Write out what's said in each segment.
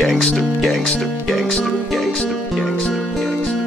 gangster, gangster, gangster, gangster, gangster, gangster.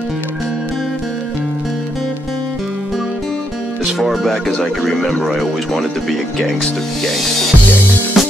As far back as I can remember, I always wanted to be a gangster, gangster, gangster.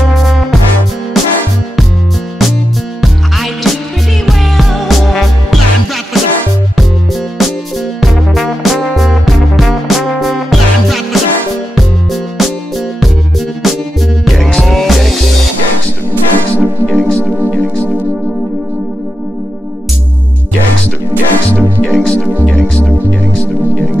gangster, gangster, gangster, gangster, gangster, gangster.